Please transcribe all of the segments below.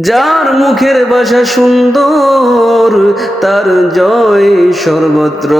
যার মুখের ভাষা সুন্দর, তার জয় সর্বত্র।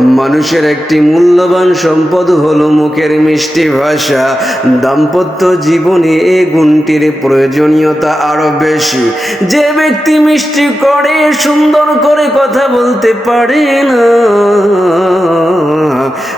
মানুষের একটি মূল্যবান সম্পদ হলো মুখের মিষ্টি ভাষা। দাম্পত্য জীবনে এ গুণটির প্রয়োজনীয়তা আরও বেশি। যে ব্যক্তি মিষ্টি করে, সুন্দর করে কথা বলতে পারে না।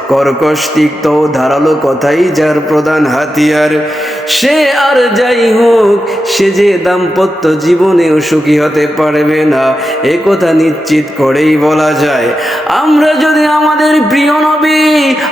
কর্কশ, তিক্ত ধারালো কথাই যার প্রধান হাতিয়ার। সে আর যাই হোক, সে যে দাম্পত্য জীবনেও সুখী হতে পারবে না। এ কথা নিশ্চিত করেই বলা যায়। আমরা যদি আমাদের প্রিয় নবী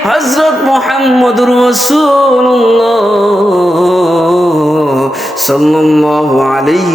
হজরত মোহাম্মদ রসুল্লাহ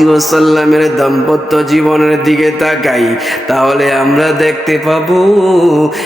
ওয়াসাল্লামের দাম্পত্য জীবনের দিকে তাকাই, তাহলে আমরা দেখতে পাবো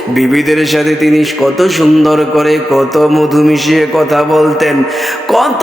বিবিদের সাথে তিনি কত সুন্দর করে কত মধু মিশিয়ে কথা বলতেন। কত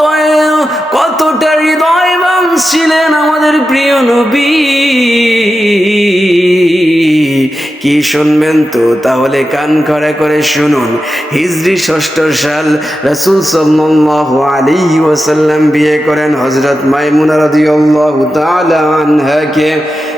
কতটা হৃদয়বান ছিলেন আমাদের প্রিয় নবী। কি শুনবেন তো? তাহলে কান খড়া করে শুনুন। হিজরি ষষ্ঠ সাল রাসূল সাল্লাল্লাহু আলাইহি ওয়াসাল্লাম বিয়ে করেন হযরত মাইমুনা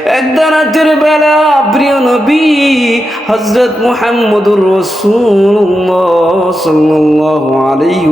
একদিন রাতের বেলা প্রিয় নবী হযরত মুহাম্মদুর রাসূলুল্লাহ সাল্লাল্লাহু আলাইহি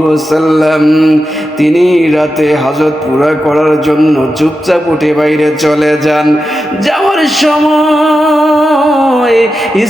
তিনি রাতে হাজত পুরা করার জন্য চুপচাপ উঠে বাইরে চলে যান। যাওয়ার সময়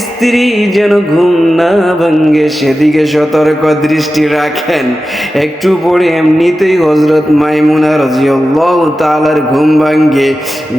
স্ত্রী যেন ঘুম না ভাঙ্গে সেদিকে সতর্ক দৃষ্টি রাখেন। একটু পরে এমনিতেই হজরত মাইমুনা রাজিয়াল্লাহ তালার ঘুম ভাঙ্গে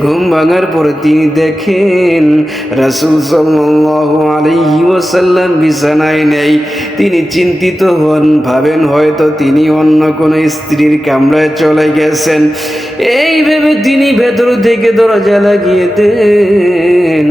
ঘুম ভাঙার পরে তিনি দেখেন, রাসূল সাল্লাল্লাহু আলাইহি ওয়াসাল্লাম বিছানায় নেই। তিনি চিন্তিত হন, ভাবেন হয়তো তিনি অন্য কোনো স্ত্রীর কামরায় চলে গেছেন। এই ভেবে তিনি ভেতর থেকে দরজা লাগিয়ে দেন।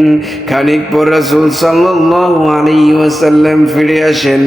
খানিক পর রাসূল সাল্লাল্লাহু আলাইহি ওয়াসাল্লাম ফিরে আসেন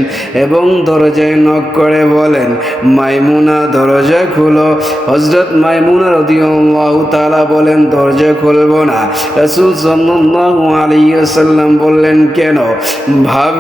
এবং দরজায় নক করে বলেন, মাইমুনা, দরজা খুলো। হযরত মাইমুনা রাদিয়াল্লাহু তাআলা বলেন, দরজা খুলবো না। রাসূল সাল্লাল্লাহু আলাইহি ওয়াসাল্লাম বললেন, কেন? ভাব,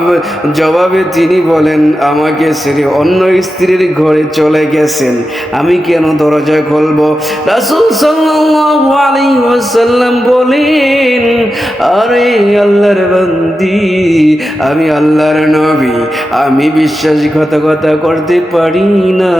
জবাবে তিনি বলেন, আমাকে ছেড়ে অন্য স্ত্রীর ঘরে চলে গেছেন। আমি কেন দরজা খুলবো? রাসূল সাল্লাল্লাহু আলাইহি ওয়াসাল্লাম বলেন, আরে আল্লাহর বান্দি। আমি আল্লাহর নবী, আমি বিশ্বাসঘাতকতা করতে পারি না।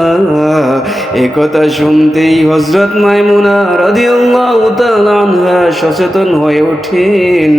এ কথা শুনতেই হযরত মাইমুনা রাদিয়াল্লাহু সচেতন হয়ে ওঠেন।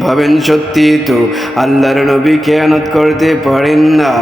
ভাবেন সত্যি তো আল্লাহর নবী খেয়ানত করতে পারেন না।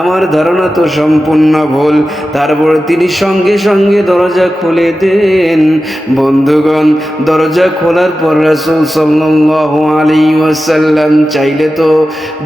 আমার ধারণা তো সম্পূর্ণ ভুল। তারপর তিনি সঙ্গে সঙ্গে দরজা খুলে দেন। বন্ধুগণ, দরজা খোলার পর রাসূল সাল্লাল্লাহু আলাইহি ওয়াসাল্লাম চাইলে তো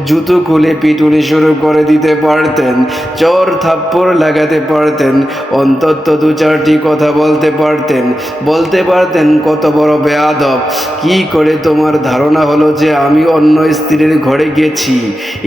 জুতো খুলে পিটুনি শুরু করে দিতে পারতেন, চর থাপ্পড় লাগাতে পারতেন, অন্তত দু চারটি কথা বলতে পারতেন বলতে পারতেন কত বড় বেয়াদব। কি করে তোমার ধারণা হলো যে আমি অন্য স্ত্রীর ঘরে গেছি?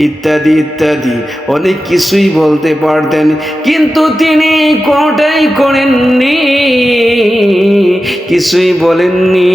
ইত্যাদি ইত্যাদি। অনেক কিছুই বলতে পারতেন, কিন্তু তিনি কোনোটাই করেননি, কিছুই বলেননি।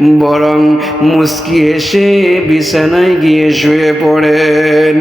বরং মুস্কি এসে বিছানায় গিয়ে শুয়ে পড়েন।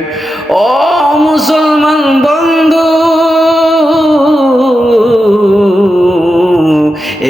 ও মুসলমান!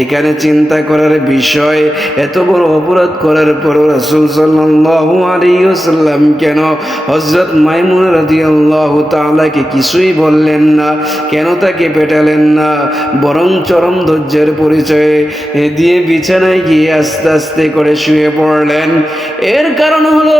এখানে চিন্তা করার বিষয়, এত বড় অপরাধ করার পর রাসূল সাল্লাল্লাহু আলাইহি ওয়াসাল্লাম কেন হযরত মাইমুন রাদিয়াল্লাহু তাআলাকে কিছুই বললেন না, কেন তাকে পেটালেন না, বরং চরম ধৈর্যের পরিচয়ে দিয়ে বিছানায় গিয়ে আস্তে আস্তে করে শুয়ে পড়লেন। এর কারণ হলো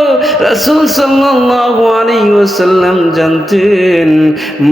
রাসূল সাল্লাল্লাহু আলাইহি ওয়াসাল্লাম জানতেন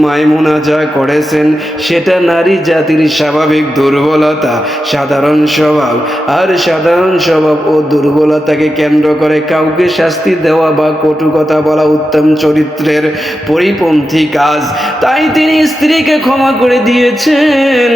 মাইমুনা যা করেছেন, সেটা নারী জাতির স্বাভাবিক দুর্বলতা সাধারণ স্বভাব। আর সাধারণ স্বভাব ও দুর্বলতাকে কেন্দ্র করে কাউকে শাস্তি দেওয়া বা কটু কথা বলা উত্তম চরিত্রের পরিপন্থী কাজ। তাই তিনি স্ত্রীকে ক্ষমা করে দিয়েছেন,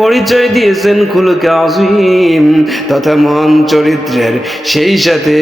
পরিচয় দিয়েছেন খুলকে আজিম তথা মহান চরিত্রের সেই সাথে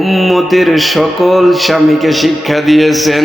উম্মতের সকল স্বামীকে শিক্ষা দিয়েছেন।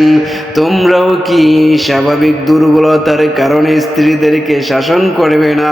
তোমরাও কি স্বাভাবিক দুর্বলতার কারণে স্ত্রীদেরকে শাসন করবে না,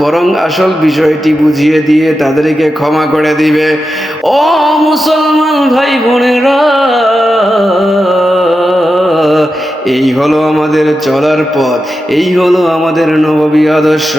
বরং আসল বিষয়টি বুঝিয়ে দিয়ে তাদেরকে ক্ষমা করে দিবে। ও মুসলমান ভাই বোনেরা হলো আমাদের চলার পথ, এই হলো আমাদের নববী আদর্শ।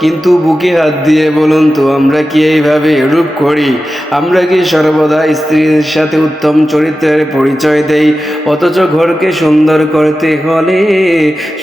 কিন্তু বুকে হাত দিয়ে বলুন তো, আমরা কি এইভাবে এরূপ করি? আমরা কি সর্বদা স্ত্রীর সাথে উত্তম চরিত্রের পরিচয় দেই? অথচ ঘরকে সুন্দর করতে হলে,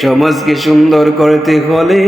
সমাজকে সুন্দর করতে হলে,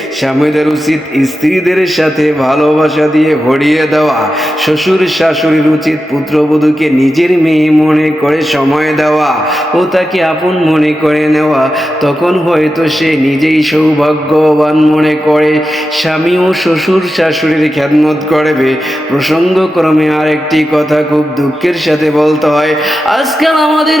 স্বামীদের উচিত স্ত্রীদের সাথে ভালোবাসা দিয়ে ভরিয়ে দেওয়া। শ্বশুর শাশুড়ির উচিত পুত্রবধূকে নিজের মেয়ে মনে করে সময় দেওয়া। ও তাকে আপন মনে করে নেওয়া, তখন হয়তো সে নিজেই সৌভাগ্যবান মনে করে। স্বামী ও শ্বশুর শাশুড়ির খ্যাতমত করবে। প্রসঙ্গক্রমে আরেকটি কথা খুব দুঃখের সাথে বলতে হয়, আজকাল আমাদের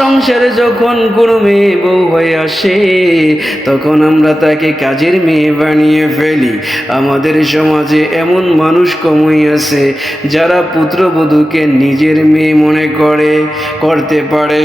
সংসারে যখন কোনো মেয়ে বউ হয়ে আসে, তখন আমরা তাকে কাজের মেয়ে বানিয়ে ফেলি। আমাদের সমাজে এমন মানুষ কমই আছে, যারা পুত্রবধূকে নিজের মেয়ে মনে করে, করতে পারে।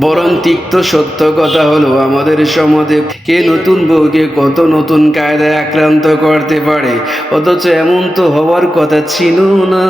বরং তিক্ত সত্য কথা হলো, আমাদের সমাজে কে নতুন বউকে কত নতুন কায়দায় আক্রান্ত করতে পারে? অথচ এমন তো হওয়ার কথা ছিল না।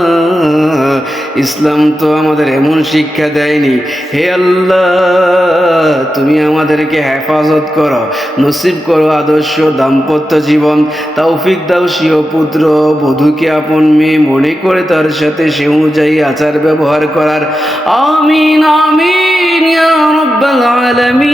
ইসলাম তো আমাদের এমন শিক্ষা দেয়নি। হে আল্লাহ, তুমি আমাদেরকে হেফাজত করো, নসিব করো আদর্শ দাম্পত্য জীবন। তৌফিক দাও স্বীয় পুত্র, বধূকে আপন মেয়ে মনে করে তার সাথে সে অনুযায়ী আচার ব্যবহার করার। আমিন আমিন। العالمين يا رب العالمين.